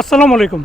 আসসালামু আলাইকুম।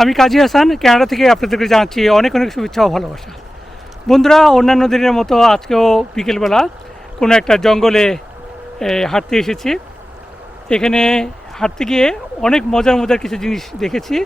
আমি কাজী হাসান, কানাডা থেকে আপনাদেরকে জানাচ্ছি অনেক অনেক শুভেচ্ছা ও ভালোবাসা। বন্ধুরা, অন্যান্য দিনের মতো আজকেও বিকেলবেলা কোনো একটা জঙ্গলে হাঁটতে এসেছি। এখানে হাঁটতে গিয়ে অনেক মজার মজার কিছু জিনিস দেখেছি,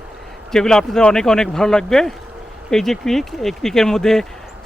যেগুলো আপনাদের অনেক অনেক ভালো লাগবে। এই যে ক্রিক, এই ক্রিকের মধ্যে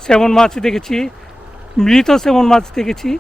স্যামন মাছ দেখেছি, মৃত স্যামন মাছ দেখেছি।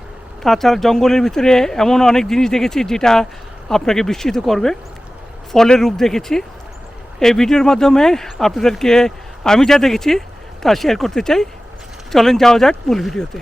তাছাড়া জঙ্গলের ভিতরে এমন অনেক জিনিস দেখেছি, যেটা আপনাকে বিস্মিত করবে। ফলের রূপ দেখেছি। এই ভিডিওর মাধ্যমে আপনাদেরকে আমি যা দেখেছি তা শেয়ার করতে চাই। চলেন যাওয়া যাক মূল ভিডিওতে।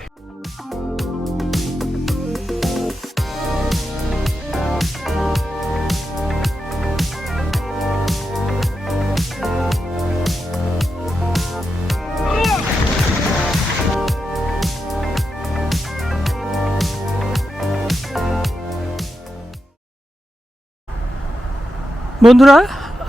বন্ধুরা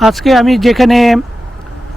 আজকে আমি যেখানে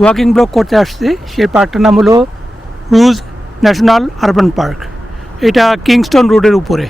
ওয়াকিং ব্লক করতে আসছি, সেই পার্কটার নাম হলো রুজ ন্যাশনাল আরবান পার্ক এটা কিংস্টন রোডের উপরে।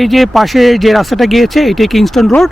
এই যে পাশে যে রাস্তাটা গিয়েছে এটাই কিংস্টন রোড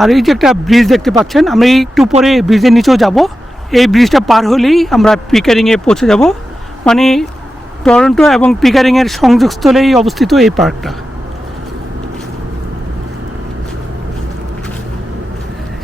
আর এই যে একটা ব্রিজ দেখতে পাচ্ছেন, আমরা একটু পরে ব্রিজের নিচেও যাব। এই ব্রিজটা পার হলেই আমরা পিকারিংয়ে পৌঁছে যাব। মানে টরন্টো এবং পিকারিংয়ের সংযোগস্থলেই অবস্থিত এই পার্কটা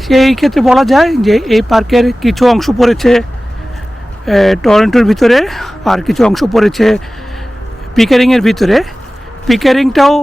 সেই ক্ষেত্রে বলা যায় যে এই পার্কের কিছু অংশ পড়েছে টরন্টোর ভিতরে আর কিছু অংশ পড়েছে পিকারিংয়ের ভিতরে। পিকারিংটাও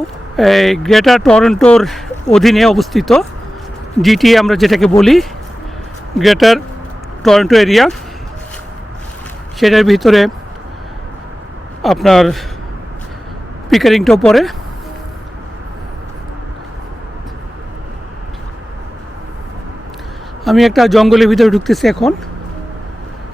গ্রেটার টরন্টোর অধীনে অবস্থিত, জিটি আমরা যেটাকে বলি, গ্রেটার টরন্টো এরিয়া। সেটার ভিতরে আপনার পিকারিংটাও পড়ে। আমি একটা জঙ্গলের ভিতরে ঢুকতেছি এখন।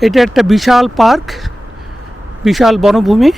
এটা একটা বিশাল পার্ক, বিশাল বনভূমি।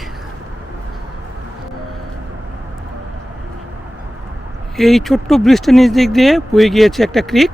এই ছোট্ট ব্রিজটার নিচ দিক দিয়ে বয়ে গিয়েছে একটা ক্রিক।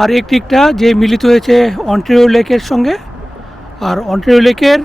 আর এই ক্রিকটা যে মিলিত হয়েছে অন্টারিও লেকের সঙ্গে, আর অন্টারিও লেকের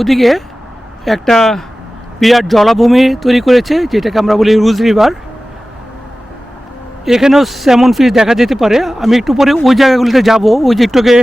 ওদিকে একটা বিরাট জলাভূমি তৈরি করেছে, যেটাকে আমরা বলি রুজ রিভার। এখানেও স্যামন ফিশ দেখা যেতে পারে। আমি একটু পরে ওই জায়গাগুলোতে যাব। ওই যে একটু আগে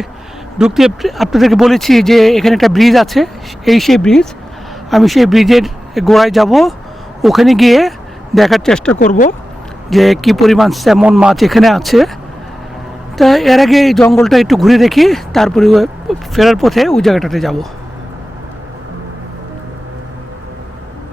ঢুকতে আপনাদেরকে বলেছি যে এখানে একটা ব্রিজ আছে। এই সেই ব্রিজ আমি সেই ব্রিজের গোড়ায় যাব। ওখানে গিয়ে দেখার চেষ্টা করব যে কি পরিমাণ স্যামন মাছ এখানে আছে। তা এর আগে এই জঙ্গলটা একটু ঘুরে দেখি, তারপরে ফেরার পথে ওই জায়গাটাতে যাব।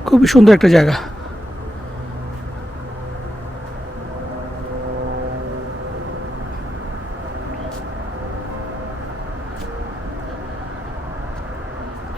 খুবই সুন্দর একটা জায়গা।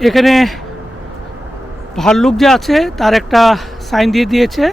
এখানে ভাল্লুক যে আছে তার একটা সাইন দিয়ে দিয়েছে।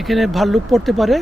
এখানে ভাল্লুক পড়তে পারে।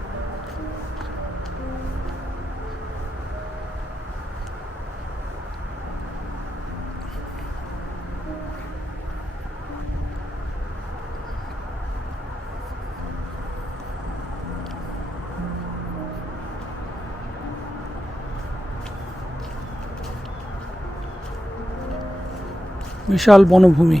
বিশাল বনভূমি।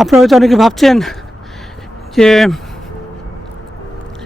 আপনারা হয়তো অনেকে ভাবছেন যে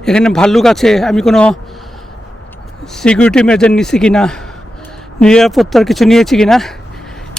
এখানে ভাল্লুক আছে, আমি কোনো সিকিউরিটি মেজার নিয়েছি কি না নিরাপত্তার কিছু নিয়েছি কি না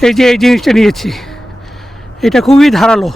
এই যে এই জিনিসটা নিয়েছি, এটা খুবই ধারালো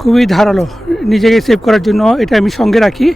খুবই ধারালো, নিজেকে সেভ করার জন্য এটা আমি সঙ্গে রাখি,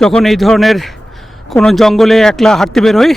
যখন এই ধরনের কোনো জঙ্গলে একলা হাঁটতে বেরোই,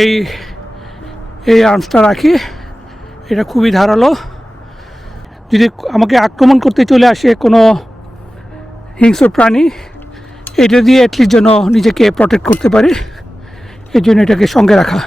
এই এই আর্মসটা রাখি। এটা খুবই ধারালো। যদি আমাকে আক্রমণ করতে চলে আসে কোনো হিংস্র প্রাণী, এটা দিয়ে অ্যাটলিস্ট যেন নিজেকে প্রটেক্ট করতে পারি। এই জন্য এটাকে সঙ্গে রাখা।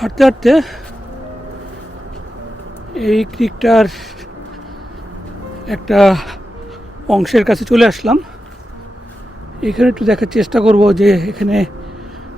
হাঁটতে হাঁটতে এই ক্রিকটার একটা অংশের কাছে চলে আসলাম। এখানে একটু দেখার চেষ্টা করব যে এখানে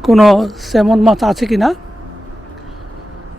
কোনো স্যামন মাছ আছে কি না।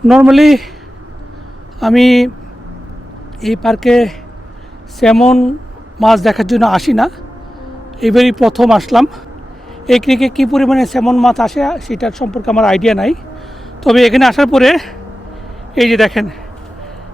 নর্মালি আমি এই পার্কে স্যামন মাছ দেখার জন্য আসি না। এবারই প্রথম আসলাম। এই ক্রিকে কী পরিমাণে স্যামন মাছ আসে সেটার সম্পর্কে আমার আইডিয়া নাই। তবে এখানে আসার পরে, এই যে দেখেন,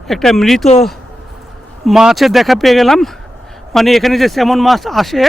একটা মৃত মাছের দেখা পেয়ে গেলাম। মানে এখানে যে স্যামন মাছ আসে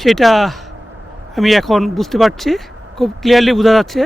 সেটা আমি এখন বুঝতে পারছি। খুব ক্লিয়ারলি বোঝা যাচ্ছে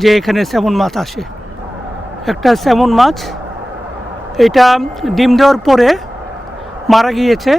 যে এখানে স্যামন মাছ আসে। একটা স্যামন মাছ, এটা ডিম দেওয়ার পরে মারা গিয়েছে।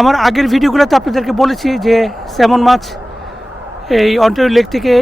আমার আগের ভিডিওগুলোতে আপনাদেরকে বলেছি যে স্যামন মাছ এই অন্টারিও লেক থেকে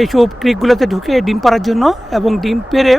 এইসব ক্রিকগুলোতে ঢুকে ডিম পাড়ার জন্য এবং ডিম পেড়ে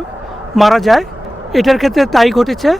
মারা যায়। এটার ক্ষেত্রে তাই ঘটেছে।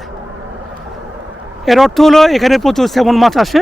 এর অর্থ হলো এখানে প্রচুর স্যামন মাছ আসে।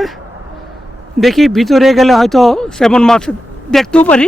দেখি ভিতরে গেলে হয়তো স্যামন মাছ দেখতেও পারি।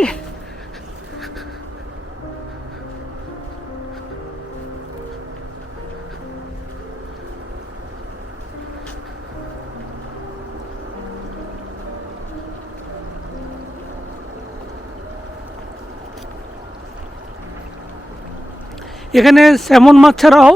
এখানে স্যামন মাছ ছাড়াও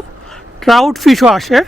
ট্রাউট ফিশও আসে।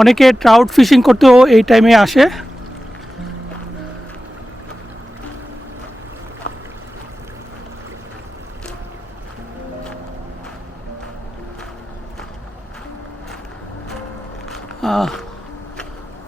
অনেকে ট্রাউট ফিশিং করতেও এই টাইমে আসে।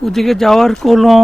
ওদিকে যাওয়ার কোনো,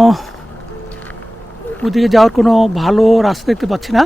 ওদিকে যাওয়ার কোনো ভালো রাস্তা দেখতে পাচ্ছি না।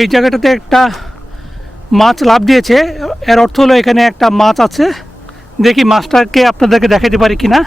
এই জায়গাটাতে একটা মাছ লাভ দিয়েছে। এর অর্থ হলো এখানে একটা মাছ আছে। দেখি মাছটাকে আপনাদেরকে দেখাতে পারি কিনা।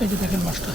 এই যে দেখেন মাছটা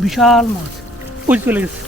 বিশাল মাছ ওই চলে গেছে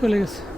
চলে গেছে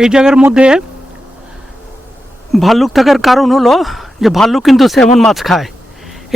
এই জায়গার মধ্যে ভাল্লুক থাকার কারণ হলো যে ভাল্লুক কিন্তু সেমন মাছ খায়।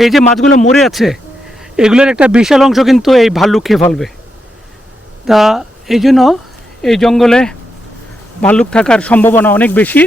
এই যে মাছগুলো মরে আছে, এগুলোর একটা বিশাল অংশ কিন্তু এই ভাল্লুক খেয়ে ফেলবে। তা এই জন্য এই জঙ্গলে ভাল্লুক থাকার সম্ভাবনা অনেক বেশি।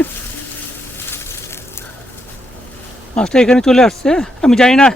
মাছটা এখানে চলে আসছে। আমি জানি না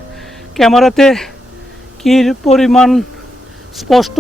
ক্যামেরাতে কী পরিমাণ স্পষ্ট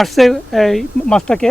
আসছে এই মাছটাকে।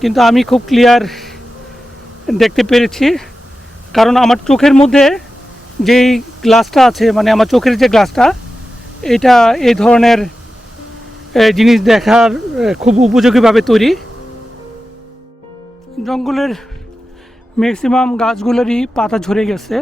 কিন্তু আমি খুব ক্লিয়ার দেখতে পেরেছি। কারণ আমার চোখের মধ্যে যেই গ্লাসটা আছে মানে আমার চোখের যে গ্লাসটা এটা এই ধরনের জিনিস দেখার খুব উপযোগীভাবে তৈরি। জঙ্গলের ম্যাক্সিমাম গাছগুলোরই পাতা ঝরে গেছে।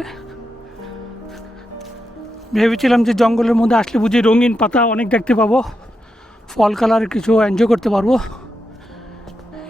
ভেবেছিলাম যে জঙ্গলের মধ্যে আসলে বুঝি রঙিন পাতা অনেক দেখতে পাবো ফল কালার কিছু এনজয় করতে পারব।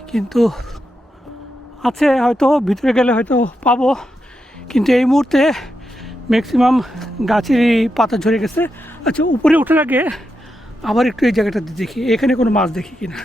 কিন্তু আছে, হয়তো ভিতরে গেলে হয়তো পাবো। কিন্তু এই মুহূর্তে ম্যাক্সিমাম গাছের পাতা ঝরে গেছে। আচ্ছা উপরে ওঠার আগে আবার একটু এই জায়গাটাতে দেখি। এখানে কোনো মাছ দেখি কিনা?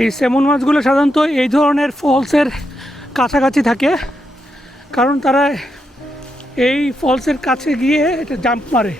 এই স্যামন মাছগুলো সাধারণত এই ধরনের ফলসের কাছাকাছি থাকে, কারণ তারা এই ফলসের কাছে গিয়ে এটা জাম্প মারে,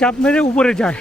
জাম্প মেরে উপরে যায়।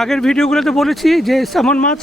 আগের ভিডিওগুলোতে বলেছি যে স্যামন মাছ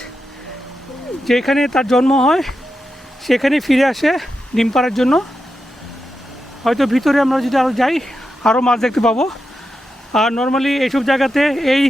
যেখানে তার জন্ম হয়, সেখানে ফিরে আসে ডিম পাড়ার জন্য। হয়তো ভিতরে আমরা যদি আরও যাই আরও মাছ দেখতে পাবো। আর নর্মালি এইসব জায়গাতে এই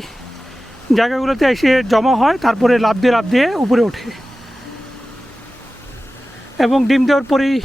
জায়গাগুলোতে এসে জমা হয়, তারপরে লাভ দিয়ে লাভ দিয়ে উপরে ওঠে। এবং ডিম দেওয়ার পরেই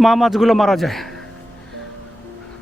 মা মাছগুলো মারা যায়।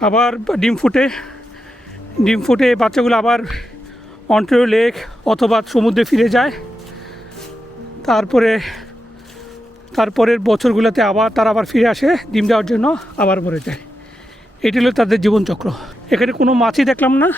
আবার ডিম ফুটে। ডিম ফুটে, বাচ্চাগুলো আবার অন্টারিও লেক অথবা সমুদ্রে ফিরে যায়। তারপরে, তারপরের বছরগুলোতে আবার, তারা আবার ফিরে আসে ডিম দেওয়ার জন্য, আবার মরে যায়। এটি হলো তাদের জীবনচক্র। এখানে কোনো মাছই দেখলাম না।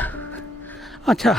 আচ্ছা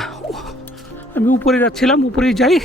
আমি উপরে যাচ্ছিলাম উপরেই যাই।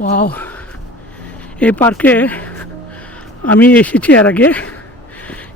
ওয়াও, এই পার্কে আমি এসেছি এর আগে,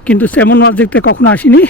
কিন্তু সেমন মাছ দেখতে কখনো আসিনি।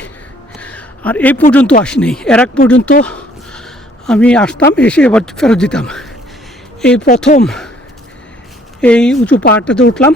আর এই পর্যন্ত আসিনি। এর আগ পর্যন্ত আমি আসতাম, এসে এবার ফেরত দিতাম। এই প্রথম এই উঁচু পাহাড়টাতে উঠলাম।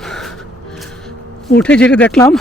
উঠে যেটা দেখলাম,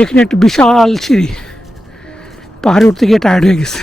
এখানে একটা বিশাল সিঁড়ি। পাহাড়ে উঠতে গিয়ে টায়ার্ড হয়ে গেছে।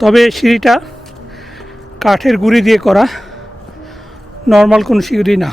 তবে সিঁড়িটা কাঠের গুঁড়ি দিয়ে করা। নর্মাল কোনো সিঁড়ি না।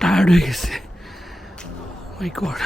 টায়ার্ড হয়ে গেছে। গড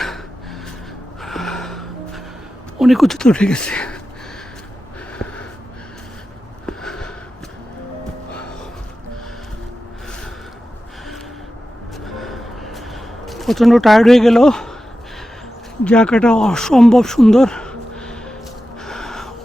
অনেক উঁচুতে উঠে গেছে। প্রচণ্ড টায়ার্ড হয়ে গেল। জায়গাটা অসম্ভব সুন্দর।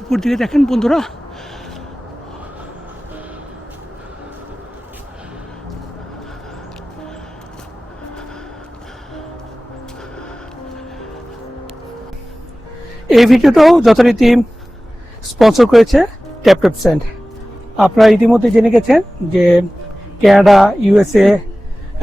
উপর দিকে দেখেন বন্ধুরা। এই ভিডিওটাও যথারীতি স্পন্সর করেছে ট্যাপ ট্যাপ স্যান্ড আপনারা ইতিমধ্যে জেনে গেছেন যে কানাডা ইউএসএ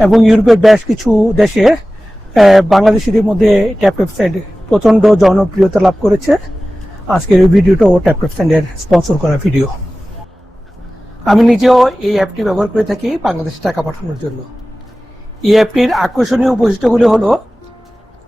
এবং ইউরোপের বেশ কিছু দেশে বাংলাদেশিদের মধ্যে ট্যাপ স্যান্ড প্রচণ্ড জনপ্রিয়তা লাভ করেছে। আজকের এই ভিডিওটাও ট্যাপ স্যান্ডের স্পন্সর করা ভিডিও আমি নিজেও এই অ্যাপটি ব্যবহার করে থাকি বাংলাদেশে টাকা পাঠানোর জন্য। এই অ্যাপটির আকর্ষণীয় বৈশিষ্ট্যগুলি হলো,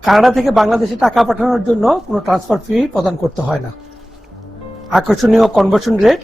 কানাডা থেকে বাংলাদেশে টাকা পাঠানোর জন্য কোনো ট্রান্সফার ফি প্রদান করতে হয় না। আকর্ষণীয় কনভার্সন রেট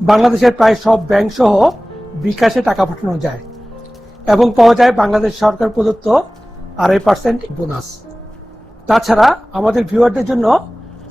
বাংলাদেশের প্রায় সব ব্যাংক সহ বিকাশে টাকা পাঠানো যায়। এবং পাওয়া যায় বাংলাদেশ সরকার প্রদত্ত আড়াই পার্সেন্ট বোনাস তাছাড়া আমাদের ভিউয়ারদের জন্য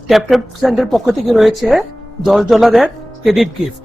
ট্যাপ ট্যাপ সেন্টার পক্ষ থেকে রয়েছে দশ ডলারের ক্রেডিট গিফট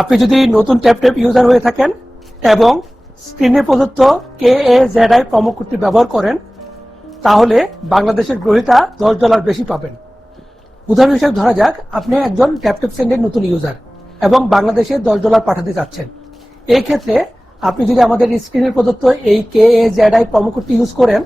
আপনি যদি নতুন ট্যাপ ট্যাপ ইউজার হয়ে থাকেন এবং স্ক্রিনে প্রদত্ত K A Z I promo কোডটি ব্যবহার করেন, তাহলে বাংলাদেশের গ্রহীতা দশ ডলার বেশি পাবেন। উদাহরণ হিসেবে ধরা যাক, আপনি একজন ট্যাপটপ সেন্ডের নতুন ইউজার এবং বাংলাদেশে দশ ডলার পাঠাতে চাচ্ছেন। এই ক্ষেত্রে আপনি যদি আমাদের স্ক্রিনে প্রদত্ত এই K A Z I promo কোডটি ইউজ করেন,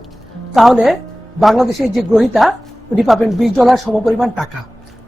তাহলে বাংলাদেশের যে গ্রহীতা, উনি পাবেন বিশ ডলার সমপরিমাণ টাকা।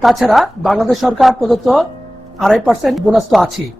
তাছাড়া বাংলাদেশ সরকার প্রদত্ত আড়াই পার্সেন্ট বোনাস তো আছেই।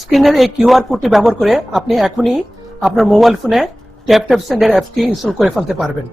স্ক্রিনের এই কিউআর কোডটি ব্যবহার করে আপনি এখনই আপনার মোবাইল ফোনে ট্যাপ ট্যাপ সেন্ডের অ্যাপটি ইনস্টল করে ফেলতে পারবেন।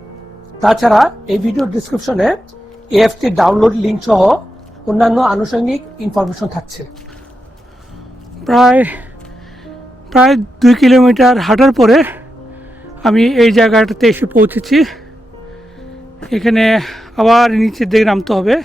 তাছাড়া এই ভিডিও ডিসক্রিপশনে এই অ্যাপটির ডাউনলোড লিঙ্ক সহ অন্যান্য আনুষঙ্গিক ইনফরমেশন থাকছে। প্রায় প্রায় দুই কিলোমিটার হাঁটার পরে আমি এই জায়গাটাতে এসে পৌঁছেছি। এখানে আবার নিচের দিকে নামতে হবে।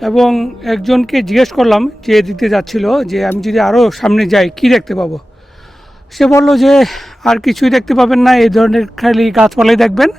এবং একজনকে জিজ্ঞেস করলাম যে দিতে যাচ্ছিল যে আমি যদি আরও সামনে যাই, কি দেখতে পাবো? সে বলল যে, আর কিছুই দেখতে পাবেন না, এই ধরনের খালি গাছপালাই দেখবেন।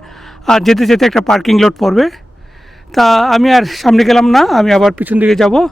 আর যেতে যেতে একটা পার্কিং লট পড়বে। তা আমি আর সামনে গেলাম না, আমি আবার পিছন দিকে যাব।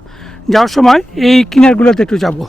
যাওয়ার সময় এই কিনারগুলোতে একটু যাব।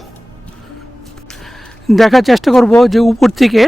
দেখার চেষ্টা করব যে উপর থেকে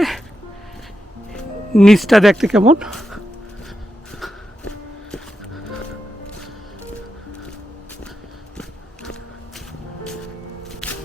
নিচটা দেখতে কেমন।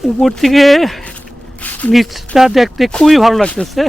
উপর থেকে নিচটা দেখতে খুবই ভালো লাগতেছে,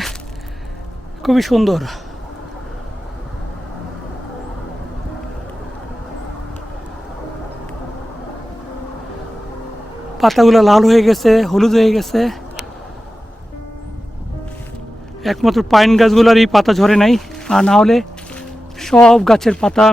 খুবই সুন্দর। পাতাগুলো লাল হয়ে গেছে, হলুদ হয়ে গেছে। একমাত্র পাইন গাছগুলোর এই পাতা ঝরে নাই। আর না হলে সব গাছের পাতা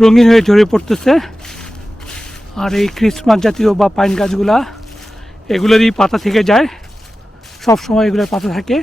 রঙিন হয়ে ঝরে পড়তেছে। আর এই ক্রিসমাস জাতীয় বা পাইন গাছগুলা এগুলোরই পাতা থেকে যায়। সব সময় এগুলোর পাতা থাকে।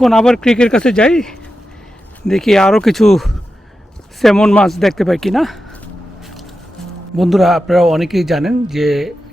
এখন আবার ক্রিকের কাছে যাই। দেখি আরও কিছু স্যামন মাছ দেখতে পাই কিনা। বন্ধুরা, আপনারা অনেকেই জানেন যে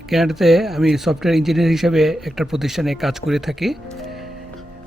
ক্যানাডাতে আমি সফটওয়্যার ইঞ্জিনিয়ার হিসেবে একটা প্রতিষ্ঠানে কাজ করে থাকি।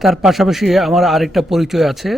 তার পাশাপাশি আমার আরেকটা পরিচয় আছে।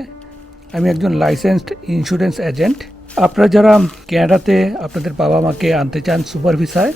আমি একজন লাইসেন্সড ইন্স্যুরেন্স এজেন্ট আপনারা যারা ক্যানাডাতে আপনাদের বাবা মাকে আনতে চান সুপার ভিসায়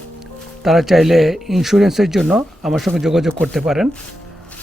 তারা চাইলে ইন্স্যুরেন্সের জন্য আমার সঙ্গে যোগাযোগ করতে পারেন।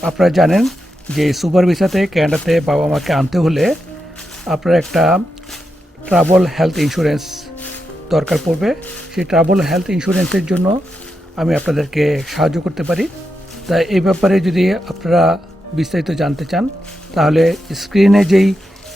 আপনারা জানেন যে সুপার ভিসাতে ক্যানাডাতে বাবা মাকে আনতে হলে আপনার একটা ট্রাভেল হেলথ ইন্স্যুরেন্স দরকার পড়বে। সেই ট্রাভেল হেলথ ইন্স্যুরেন্সের জন্য আমি আপনাদেরকে সাহায্য করতে পারি। তাই এই ব্যাপারে যদি আপনারা বিস্তারিত জানতে চান, তাহলে স্ক্রিনে যেই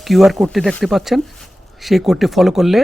কিউআর কোডটি দেখতে পাচ্ছেন, সেই কোডটি ফলো করলে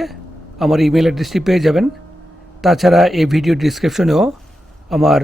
আমার ইমেল অ্যাড্রেসটি পেয়ে যাবেন। তাছাড়া এই ভিডিও ডিসক্রিপশনেও আমার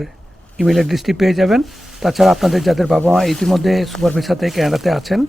ইমেল অ্যাড্রেসটি পেয়ে যাবেন। তাছাড়া আপনাদের যাদের বাবা মা ইতিমধ্যে সুপার ভিসাতে ক্যানাডাতে আছেন,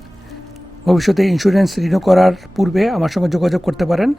ভবিষ্যতে ইন্স্যুরেন্স রিনিউ করার পূর্বে আমার সঙ্গে যোগাযোগ করতে পারেন।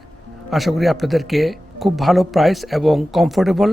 আশা করি আপনাদেরকে খুব ভালো প্রাইস এবং কমফোর্টেবল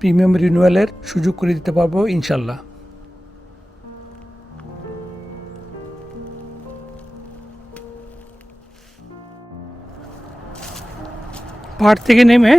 প্রিমিয়াম রিনিউয়ালের সুযোগ করে দিতে পারব ইনশাল্লাহ পাহাড় থেকে নেমে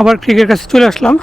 আবার ক্রিকের কাছে চলে আসলাম।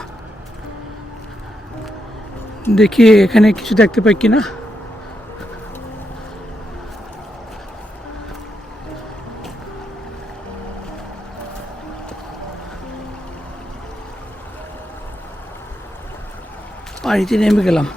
দেখি এখানে কিছু দেখতে পাই কিনা। পানিতে নেমে গেলাম।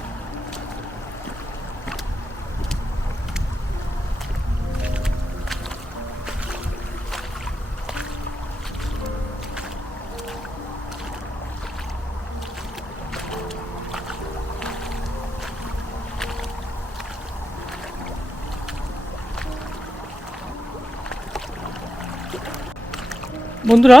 বন্ধুরা,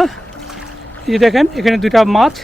এই যে দেখেন, এখানে দুইটা মাছ।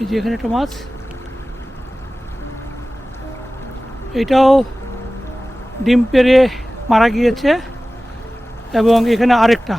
এই যে এখানে একটা মাছ। এটাও ডিম পেরে মারা গিয়েছে এবং এখানে আরেকটা।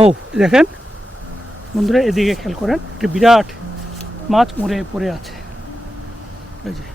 ও, দেখেন, বন্ধুরা, এদিকে খেয়াল করেন, একটা বিরাট মাছ মরে পড়ে আছে। এই যে,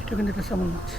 এটা কিন্তু একটা স্যামন মাছ।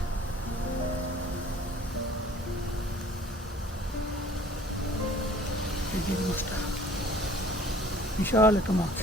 বিশাল একটা মাছ।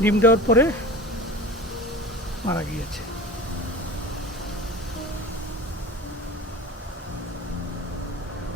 ডিম দেওয়ার পরে মারা গিয়েছে।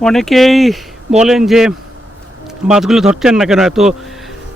অনেকেই বলেন যে মাছগুলো ধরছেন না কেন, এত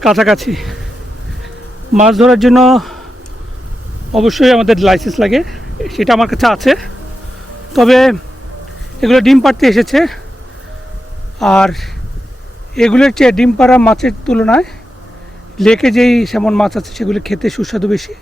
কাছাকাছি। মাছ ধরার জন্য অবশ্যই আমাদের লাইসেন্স লাগে, সেটা আমার কাছে আছে। তবে এগুলো ডিম পাড়তে এসেছে, আর এগুলোর চেয়ে ডিম পাড়া মাছের তুলনায় লেকে যেই সেমন মাছ আছে, সেগুলো খেতে সুস্বাদু বেশি।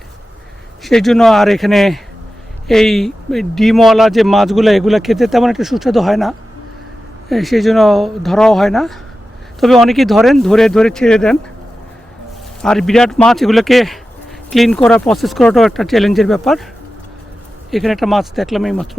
সেই জন্য আর এখানে এই ডিমওয়ালা যে মাছগুলো, এগুলো খেতে তেমন একটা সুস্বাদু হয় না। সেই জন্য ধরাও হয় না। তবে অনেকেই ধরেন, ধরে ধরে ছেড়ে দেন। আর বিরাট মাছ এগুলোকে ক্লিন করা প্রসেস করাটাও একটা চ্যালেঞ্জের ব্যাপার। এখানে একটা মাছ দেখলাম এই মাত্র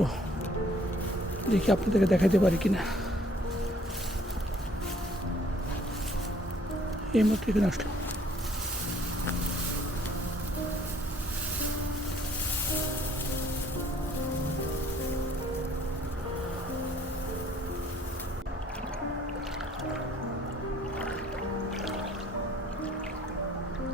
দেখি আপনাদেরকে দেখাতে পারি কি না এই মাত্র এখানে আসলো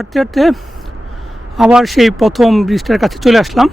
হাঁটতে হাঁটতে আবার সেই প্রথম ব্রিজটার কাছে চলে আসলাম।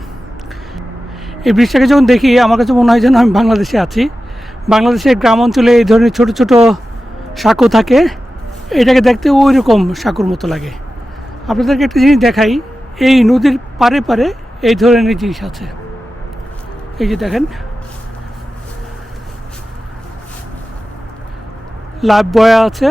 এই ব্রিজটাকে যখন দেখি, আমার কাছে মনে হয় যেন আমি বাংলাদেশে আছি। বাংলাদেশের গ্রাম অঞ্চলে এই ধরনের ছোট ছোট সাঁকো থাকে। এটাকে দেখতে ওই রকম সাঁকুর মতো লাগে। আপনাদেরকে একটা জিনিস দেখাই, এই নদীর পারে পারে এই ধরনের জিনিস আছে। এই যে দেখেন। লাইফ বয় আছে।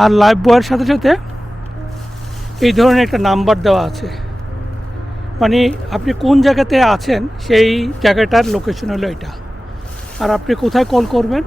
আর লাইফ বয়ের সাথে সাথে এই ধরনের একটা নাম্বার দেওয়া আছে। মানে আপনি কোন জায়গাতে আছেন, সেই জায়গাটার লোকেশন হলো এটা। আর আপনি কোথায় কল করবেন,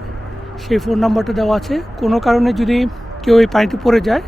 সেই ফোন নাম্বারটা দেওয়া আছে। কোনো কারণে যদি কেউ এই পানিতে পড়ে যায়,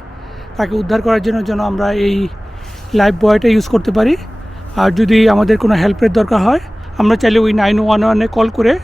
তাকে উদ্ধার করার জন্য যেন আমরা এই লাইফ বয়টা ইউজ করতে পারি। আর যদি আমাদের কোনো হেল্পের দরকার হয়, আমরা চাইলে ওই নাইন ওয়ান ওয়ানে কল করে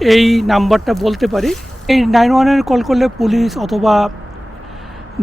এই নাম্বারটা বলতে পারি। এই নাইন ওয়ানে কল করলে পুলিশ অথবা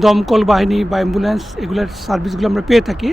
দমকল বাহিনী বা অ্যাম্বুলেন্স এগুলোর সার্ভিসগুলো আমরা পেয়ে থাকি।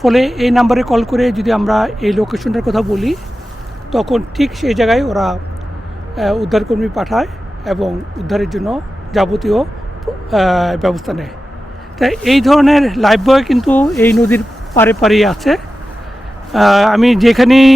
ফলে এই নাম্বারে কল করে যদি আমরা এই লোকেশনটার কথা বলি, তখন ঠিক সেই জায়গায় ওরা উদ্ধারকর্মী পাঠায় এবং উদ্ধারের জন্য যাবতীয় ব্যবস্থা নেয়। তাই এই ধরনের লাইফ বয় কিন্তু এই নদীর পারে পারেই আছে। আমি যেখানেই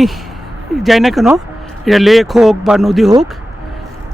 যাই না কেন, এটা লেক হোক বা নদী হোক,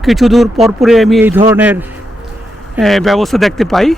কিছু দূর পরপরে আমি এই ধরনের ব্যবস্থা দেখতে পাই।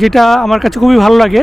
যেটা আমার কাছে খুবই ভালো লাগে।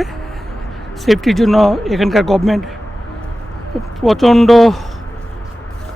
সেফটির জন্য এখানকার গভর্নমেন্ট প্রচণ্ড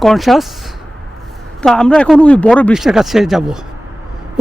কনসাস তা আমরা এখন ওই বড় বৃষ্টির কাছে যাব।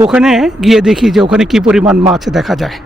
ওখানে গিয়ে দেখি যে ওখানে কি পরিমাণ মাছ দেখা যায়।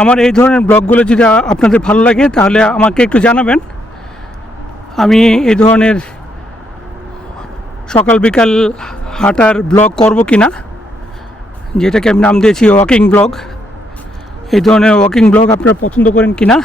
আমার এই ধরনের ব্লগগুলো যদি আপনাদের ভালো লাগে, তাহলে আমাকে একটু জানাবেন। আমি এই ধরনের সকাল বিকাল হাঁটার ব্লগ করব কি না যেটাকে আমি নাম দিয়েছি ওয়াকিং ব্লগ এই ধরনের ওয়াকিং ব্লগ আপনারা পছন্দ করেন কি না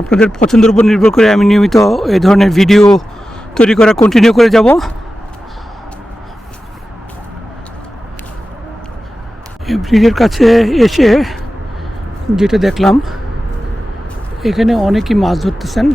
আপনাদের পছন্দের উপর নির্ভর করে আমি নিয়মিত এই ধরনের ভিডিও তৈরি করা কন্টিনিউ করে যাব। এই ব্রিজের কাছে এসে যেটা দেখলাম, এখানে অনেকেই মাছ ধরতেছেন।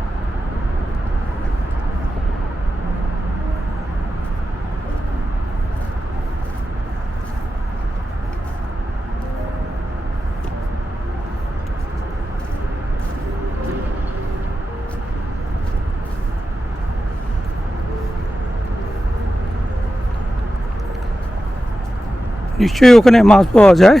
নিশ্চয়ই ওখানে মাছ পাওয়া যায়।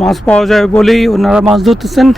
মাছ পাওয়া যায় বলেই ওনারা মাছ ধরতেছেন।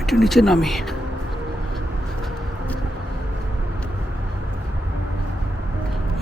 একটু নিচে নামি।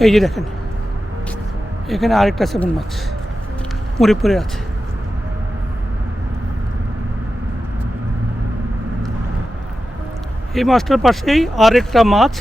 এই যে দেখেন, এখানে আরেকটা সেমন মাছ মরে পড়ে আছে। এই মাছটার পাশেই আরেকটা মাছ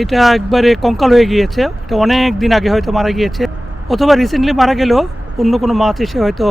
এটা একবারে কঙ্কাল হয়ে গিয়েছে। এটা অনেক দিন আগে হয়তো মারা গিয়েছে। অথবা রিসেন্টলি মারা গেলেও অন্য কোনো মাছ এসে হয়তো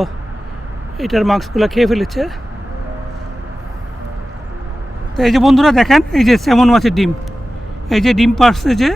এটার মাংসগুলো খেয়ে ফেলেছে। তো এই যে বন্ধুরা দেখেন, এই যে স্যামন মাছের ডিম। এই যে ডিম পারছে যে,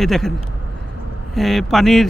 এই দেখেন। পানির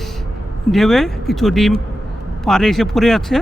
ঢেউয়ে কিছু ডিম পাড়ে এসে পড়ে আছে।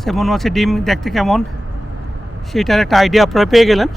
স্যামন মাছের ডিম দেখতে কেমন, সেটার একটা আইডিয়া আপনারা পেয়ে গেলেন।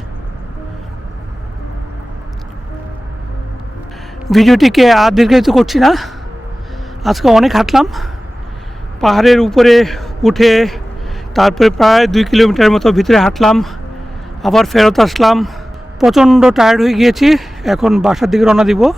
ভিডিওটিকে আর দীর্ঘায়িত করছি না। আজকে অনেক হাঁটলাম। পাহাড়ের উপরে উঠে তারপরে প্রায় দুই কিলোমিটার মতো ভিতরে হাঁটলাম। আবার ফেরত আসলাম। প্রচণ্ড টায়ার্ড হয়ে গিয়েছি। এখন বাসার দিকে রওনা দিব।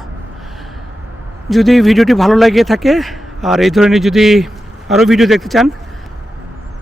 যদি ভিডিওটি ভালো লাগে থাকে আর এই ধরনের যদি আরও ভিডিও দেখতে চান,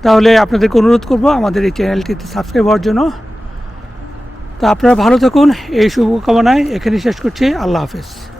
তাহলে আপনাদেরকে অনুরোধ করব আমাদের এই চ্যানেলটিতে সাবস্ক্রাইব হওয়ার জন্য। তা আপনারা ভালো থাকুন। এই শুভকামনায় এখানে শেষ করছি। আল্লাহ হাফেজ।